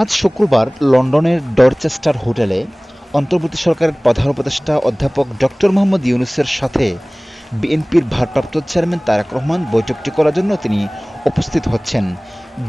আজ শুক্রবার লন্ডনের ডরচেস্টার হোটেলে অন্তর্বর্তী সরকারের প্রধান উপদেষ্টা অধ্যাপক ডক্টর মোহাম্মদ ইউনুসের সাথে বিএনপির ভারপ্রাপ্ত চেয়ারম্যান তারেক রহমান বৈঠকটি করার জন্য তিনি উপস্থিত হচ্ছেন।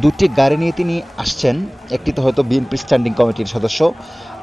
দুটি গাড়ি নিয়ে তিনি আসছেন। একটিতে হয়তো বিএনপি স্ট্যান্ডিং কমিটির সদস্য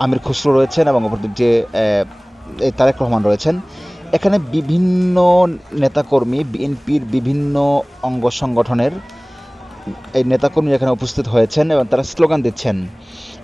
আমির খুসরো রয়েছেন এবং এই তারেক রহমান রয়েছেন। এখানে বিভিন্ন নেতাকর্মী, বিএনপির বিভিন্ন অঙ্গ সংগঠনের এই নেতাকর্মী এখানে উপস্থিত হয়েছেন এবং তারা স্লোগান দিচ্ছেন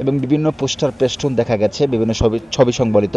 এবং বিভিন্ন পোস্টার পেস্টুন দেখা গেছে, বিভিন্ন ছবি ছবি সংবলিত।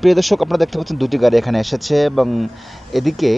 প্রিয় দর্শক, আপনারা দেখতে পাচ্ছেন দুটি গাড়ি এখানে এসেছে এবং এদিকে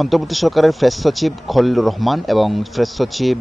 অন্তর্বর্তী সরকারের প্রেস সচিব খলিলুর রহমান এবং প্রেস সচিব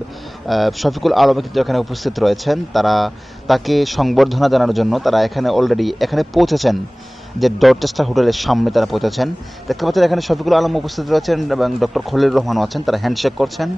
শফিকুল আলম কিন্তু এখানে উপস্থিত রয়েছেন। তারা তাকে সংবর্ধনা জানানোর জন্য তারা এখানে অলরেডি এখানে পৌঁছেছেন যে ডরচেস্টার হোটেলের সামনে তারা পৌঁছেছেন। দেখতে পাচ্ছেন এখানে শফিকুল আলম উপস্থিত রয়েছেন এবং ডক্টর খলিলুর রহমানও আছেন, তারা হ্যান্ডশেক করছেন।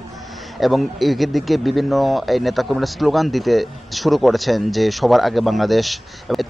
এবং এর দিকে বিভিন্ন, এই নেতাকর্মীরা স্লোগান দিতে শুরু করেছেন যে সবার আগে বাংলাদেশ।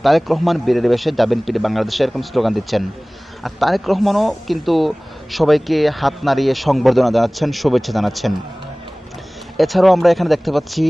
তারেক রহমান বীরের বেশে যাবেন পীরে বাংলাদেশে এরকম স্লোগান দিচ্ছেন। আর তারেক রহমানও কিন্তু সবাইকে হাত নাড়িয়ে সংবর্ধনা জানাচ্ছেন, শুভেচ্ছা জানাচ্ছেন। এছাড়াও আমরা এখানে দেখতে পাচ্ছি,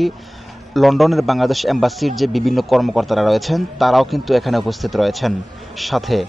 লন্ডনের বাংলাদেশ এম্বাসির যে বিভিন্ন কর্মকর্তারা রয়েছেন, তারাও কিন্তু এখানে উপস্থিত রয়েছেন সাথে।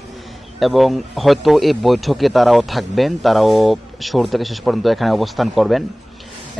এবং হয়তো এই বৈঠকে তারাও থাকবেন, তারাও শুরু থেকে শেষ পর্যন্ত এখানে অবস্থান করবেন।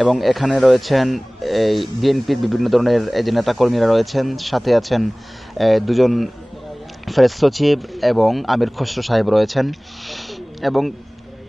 এবং এখানে রয়েছেন এই বিএনপির বিভিন্ন ধরনের যে নেতাকর্মীরা রয়েছেন, সাথে আছেন দুজন প্রেস সচিব এবং আমির খসরু সাহেব রয়েছেন। এবং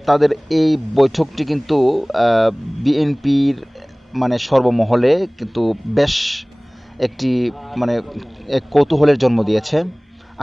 তাদের এই বৈঠকটি কিন্তু বিএনপির মানে সর্বমহলে কিন্তু বেশ একটি মানে এক কৌতূহলের জন্ম দিয়েছে।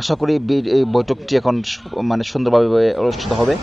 আশা করি এই বৈঠকটি এখন মানে সুন্দরভাবে অনুষ্ঠিত হবে।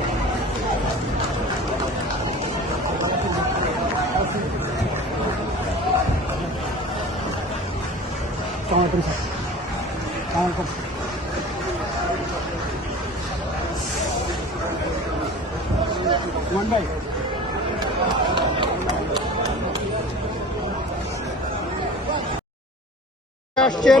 আসছেন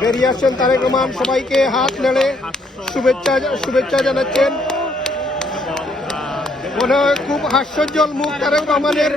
বেরিয়ে আসছেন তারেক রহমান। সবাইকে হাত নেড়ে শুভেচ্ছা শুভেচ্ছা জানাচ্ছেন। মনে হয় খুব হাস্যজ্জ্বল মুখ তারেক রহমানের।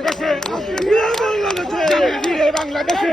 বাংলাদেশে।